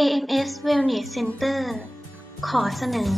AMS Wellness Center ขอเสนอ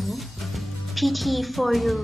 PT for you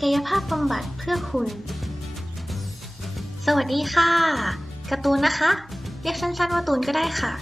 กายภาพบำบัดเพื่อคุณ สวัสดีค่ะการ์ตูนนะคะ เรียกสั้นๆว่าตูนก็ได้ค่ะ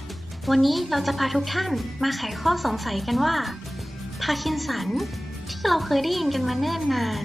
วันนี้เราจะพาทุกท่านมาไขข้อสงสัยกันว่าพาคินสันที่เราเคยได้ยินกันมาเนิ่นนาน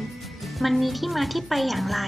มันมีที่มาที่ไปอย่างไร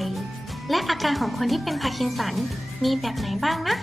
และอาการของคนที่เป็นพาคินสันมีแบบไหนบ้างนะ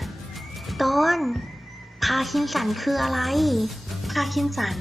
ต้น พาคินสันคืออะไร พาคินสัน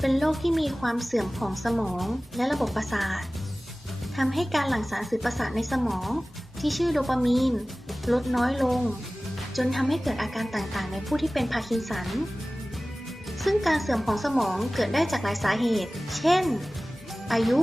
เป็นโรคที่มีความเสื่อมของสมองและระบบประสาททำให้การหลั่งสารสื่อประสาทในสมอง ที่ชื่อโดปามีน ลดน้อยลง จนทำให้เกิดอาการต่างๆ ในผู้ที่เป็นพาคินสัน ซึ่งการเสื่อมของสมองเกิดได้จากหลายสาเหตุ เช่น อายุ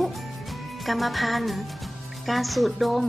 กรรมพันธุ์ การสูดดม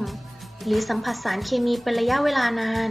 หรือสัมผัสสารเคมีเป็นระยะเวลานาน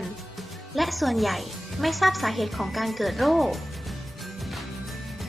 และส่วนใหญ่ไม่ทราบสาเหตุของการเกิดโรค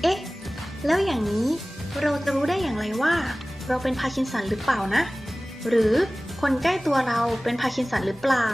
เอ๊ะ แล้วอย่างนี้เราจะรู้ได้อย่างไรว่า เราเป็นพาร์คินสันหรือเปล่านะ หรือคนใกล้ตัวเราเป็นพาร์คินสันหรือเปล่า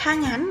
ถ้างั้น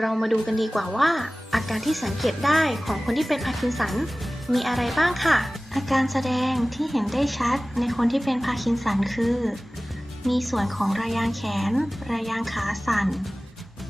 เรามาดูกันดีกว่าว่า อาการที่สังเกตได้ของคนที่เป็นพาร์คินสันมีอะไรบ้างค่ะ อาการแสดงที่เห็นได้ชัดในคนที่เป็นพาร์คินสันคือ มีส่วนของระยางแขน ระยางขาสั่น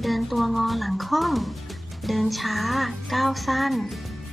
เดินตัวงอหลังค่อม เดินช้า ก้าวสั้น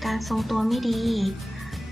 การทรงตัวไม่ดี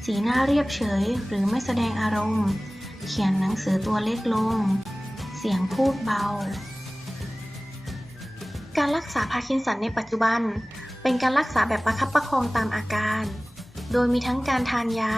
สีหน้าเรียบเฉยหรือไม่แสดงอารมณ์ เขียนหนังสือตัวเล็กลง เสียงพูดเบา การรักษาพาร์กินสันในปัจจุบัน เป็นการรักษาแบบประคับประคองตามอาการ โดยมีทั้งการทานยา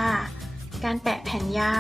การแปะแผ่นยา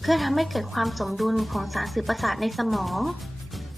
เพื่อทำให้เกิดความสมดุลของสารสื่อประสาทในสมอง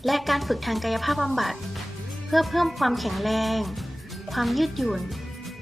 และการฝึกทางกายภาพบำบัด พื่อเพิ่มความแข็งแรง ความยืดหยุ่น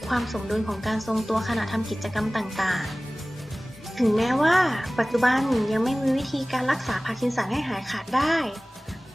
ความสมดุลของการทรงตัวขณะทำกิจกรรมต่างๆ ถึงแม้ว่า ปัจจุบันยังไม่มีวิธีการรักษาพาร์กินสันให้หายขาดได้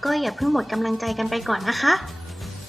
ก็อย่าเพิ่งหมดกำลังใจกันไปก่อนนะคะ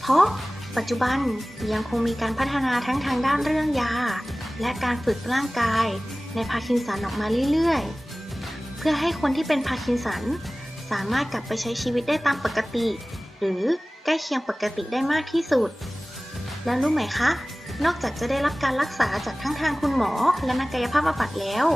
เพราะปัจจุบันยังคงมีการพัฒนาทั้งทางด้านเรื่องยา และการฝึกร่างกายในพาร์กินสันออกมาเรื่อยๆ เพื่อให้คนที่เป็นพาร์กินสันสามารถกลับไปใช้ชีวิตได้ตามปกติ หรือใกล้เคียงปกติได้มากที่สุด แล้วรู้ไหมคะ นอกจากจะได้รับการรักษาจากทั้งทางคุณหมอ และนักกายภาพบำบัดแล้ว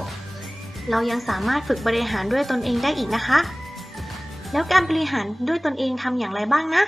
เรายังสามารถฝึกบริหารด้วยตนเองได้อีกนะคะ แล้วการบริหารด้วยตนเองทำอย่างไรบ้างนะ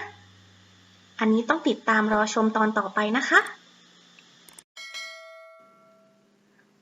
อันนี้ต้องติดตามรอชมตอนต่อไปนะคะ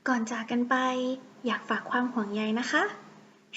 ก่อนจากกันไปอยากฝากความห่วงใยนะคะ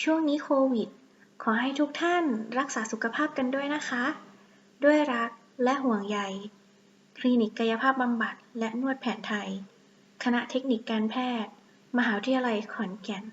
ช่วงนี้โควิด ขอให้ทุกท่านรักษาสุขภาพกันด้วยนะคะ ด้วยรักและห่วงใย คลินิกกายภาพบำบัดและนวดแผนไทย คณะเทคนิคการแพทย์ มหาวิทยาลัยขอนแก่น